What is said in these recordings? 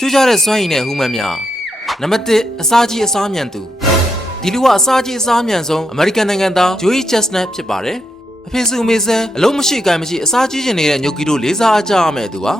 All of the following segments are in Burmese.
ထူးခြားတဲ့စွမ်းရည်နဲ့ဟူမှန်များနံပါတ်1အစားကြီးအစားမြန်သူဒီလူကအစားကြီးအစားမြန်ဆုံးအမေရိကန်နိုင်ငံသားဂျိုအီချက်စနက်ဖြစ်ပါတယ်အဖေစုအမေဆန်းအလုံးမရှိကိုင်မရှိအစားကြီးကျင်နေတဲ့ညိုကီတို့လေးစားအားကြရမယ့်သူပါ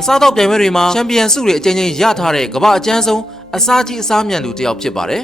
အစားတော့ပြိုင်ပွဲတွေမှာချန်ပီယံဆုတွေအကြိမ်ကြိမ်ရထားတဲ့ကမ္ဘာအကျန်းဆုံးအစားကြီးအစားမြန်သူတစ်ယောက်ဖြစ်ပါတယ်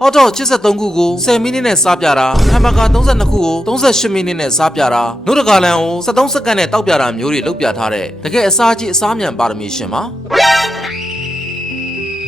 ဟော့တော့83ခုကို10မိနစ်နဲ့စားပြတာဟမ်ဘဂါ32ခုကို38မိနစ်နဲ့စားပြတာနို့တကာလန်ကို73စက္ကန့်နဲ့တောက်ပြတာမျိုးတွေလုပ်ပြထားတဲ့တကယ်အစားကြီးအစားမြန်ပါရမီရှင်ပါ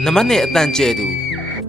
နံပါတ်1အတန်ကျဲသူ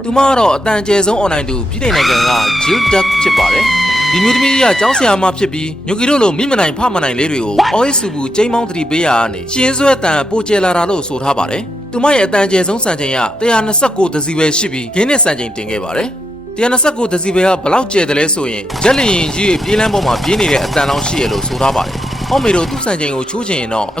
သူမကတော့အတန်ကျဲဆုံးအွန်လိုင်းသူပြည်ထိုင်နိုင်ငံက Jill Duck ဖြစ်ပါတယ်ဒီမျိုးသမီးကြီးကကျောင်းဆရာမဖြစ်ပြီးညိုကီတို့လိုမိမနိုင်ဖမနိုင်လေးတွေကိုအော်ဟစ်စုဘူးကျိန်းမောင်းသတိပေးရကနေရှင်းဆွဲတန်ပိုကျဲလာတာလို့ဆိုထားပါတယ် သူမရဲ့အတန်ကျဲဆုံးစံချိန်က129ဒစီဘယ်ရှိပြီးခင်းနဲ့စံချိန်တင်ခဲ့ပါတယ်129ဒစီဘယ်ကဘလောက်ကျဲတယ်လဲဆိုရင်ဂျက်လီရင်ကြီးရဲ့ပြေးလန်းပေါ်မှာပြေးနေတဲ့အတန်လောင်းရှိရလို့ဆိုထားပါတယ်။အော်မေတို့သူ့စံချိန်ကိုချိုးချင်ရင်တော့အ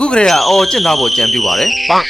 ခုကလေးကအော်ကျင့်သားဖို့ကြံပြူပါတယ်။ပန့်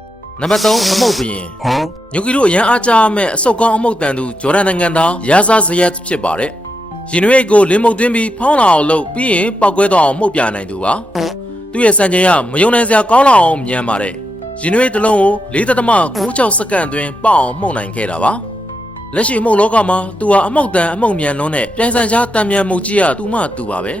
နံပါတ်3အမုတ်ဘရင် Huh? ညိုကီတို့အရန်အားကြားမဲ့အစုပ်ကောင်းအမုတ်တန်သူဂျော်ဒန်နိုင်ငံသားယာဇာဇယက်ဖြစ်ပါတယ်။ရင်ရွေးကိုလင်းမုတ်သွင်းပြီးဖောင်းလာအောင်လုပ်ပြီးရင်ပောက်ကွဲသွားအောင်မှုတ်ပြနိုင်သူပါ။သူ့ရဲ့စံချိန်ကမယုံနိုင်စရာကောင်းလောက်အောင်မြန်ပါတယ်။ ရင်ရွေးတစ်လုံးကို4.96စက္ကန့်အတွင်းပေါက်အောင်မှုတ်နိုင်ခဲ့တာပါ။လက်ရှိအမှုတ်လောကမှာသူဟာအမှုတ်တန်အမှုတ်မြန်လွန်းတဲ့ပြိုင်ဆိုင်ရှားတံမြန်မှုတ်ကြီးကသူမှသူပါပဲ။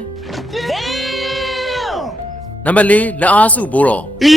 နံပါတ်၄လက်အားစုဘိုးတော်သူ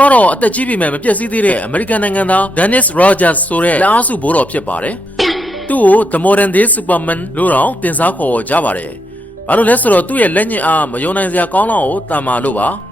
ကတော့အသက်ကြီးပြီမဲ့မပြည့်စည်သေးတဲ့အမေရိကန်နိုင်ငံသား Dennis Rogers ဆိုတဲ့လက်အားစုဘိုးတော်ဖြစ်ပါတယ်။သူ့ကို The Modern Day Superman လို့တော့တင်စားခေါ်ကြပါတယ်။ဘာလို့လဲဆိုတော့သူ့ရဲ့လက်ညှိအားမယုံနိုင်စရာကောင်းလောက်ကိုတန်မာလို့ပါ။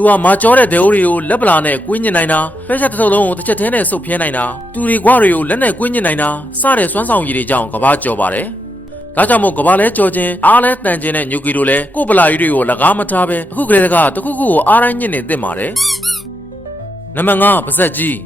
သူကမာကျောတဲ့ဒေအိုတွေကိုလက်ပလာနဲ့ကွင်းညင်နိုင်တာဖက်ချက်တစ်ထုပ်လုံးကိုတစ်ချက်သေးနဲ့ဆုပ်ဖြဲနိုင်တာတူရီကွာတွေကိုလက်နဲ့ကွင်းညင်နိုင်တာစတဲ့စွမ်းဆောင်ရည်တွေကြောင့်ကဘာကျော်ပါတယ်။ဒါကြောင့်မို့ကဘာလဲကြော်ခြင်းအားလဲတန်ခြင်းနဲ့ညူကီတို့လဲကို့ပလာကြီးတွေကိုလကားမထားပဲအခုကလေးကတခုခုကိုအားတိုင်းညစ်နေသင့်ပါတယ်။နံပါတ်5ပါဇက်ကြီး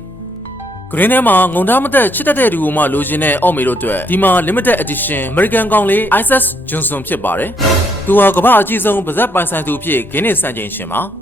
ဂရင်းထဲမှာငုံသားမသက်ချစ်တတ်တဲ့သူကိုမှလိုချင်တဲ့အော့မေတို့အတွက်ဒီမှာ limited edition American ကောင်လေး Isis Johnson ဖြစ်ပါတယ်။သူဟာကမ္ဘာအကြီးဆုံးပါဇက်ပိုင်ဆိုင်သူဖြစ်ဂင်းနေစံချိန်ရှင်ပါ။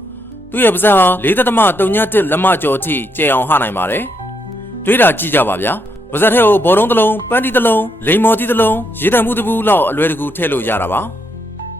သူ့ရဲ့ပါဇက်ဟာ4.31လက်မကျော်အထိကျယ်အောင်ဟနိုင်ပါတယ်။တွေးတာကြည့်ကြပါဗျာ။ပါဇက်ထဲကိုဘောလုံးတစ်လုံးပန်းတီတစ်လုံးလိမ်မော်တီတစ်လုံးရေတံမှုတစ်ဘူးလောက်အလွယ်တကူထည့်လို့ရတာပါ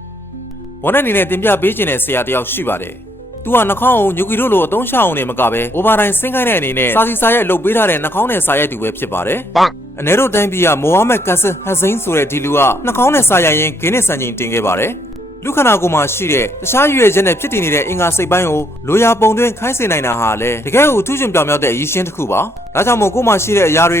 ။ဘောနဲ့အနေနဲ့တင်ပြပေးခြင်းတဲ့ဆရာတယောက်ရှိပါတယ်။သူကနှာခေါင်းကိုညူကီတို့လိုအသုံးချအောင်နေမကပဲအိုဘာတိုင်းဆင်းခိုင်းတဲ့အနေနဲ့စာစီစာရိုက်လုပ်ပေးထားတဲ့နှာခေါင်းနဲ့စာရိုက်သူပဲဖြစ်ပါတယ် Bonk. ။အနေတို့တိုင်းပြည်ကမိုဟာမက်ကန်ဆာဟဇိန်းဆိုတဲ့ဒီလူကနှာခေါင်းနဲ့စာရိုက်ရင်းဂင်းနဲ့စံချိန်တင်ခဲ့ပါတယ်။ လူခန္ဓာကိုယ်မှာရှိတဲ့တခြားရွေချက်နဲ့ဖြစ်တည်နေတဲ့အင်္ဂါစိတ်ပိုင်းကိုလိုရာပုံသွင်းခိုင်းစေနိုင်တာဟာလေတကယ်ကိုထူးချွန်ပြောင်မြောက်တဲ့အရည်ရှင်းတစ်ခုပါ။ဒါကြောင့်မို့ကိုယ်မှာရှိတဲ့အရာတွေ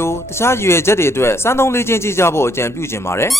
ကိုတခြားရွေချက်တွေအတွက်စမ်းသုံးလေးချင်းကြည့်ကြဖို့အကြံပြုချင်ပါတယ်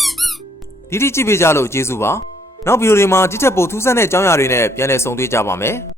။ဒီတိကြည့်ပေးကြလို့ကျေးဇူးပါ။နောက်ဗီဒီယိုတွေမှာဒီထက်ပိုထူးဆန်းတဲ့အကြောင်းအရာတွေနဲ့ပြန်လည်ဆုံတွေ့ကြပါမယ်။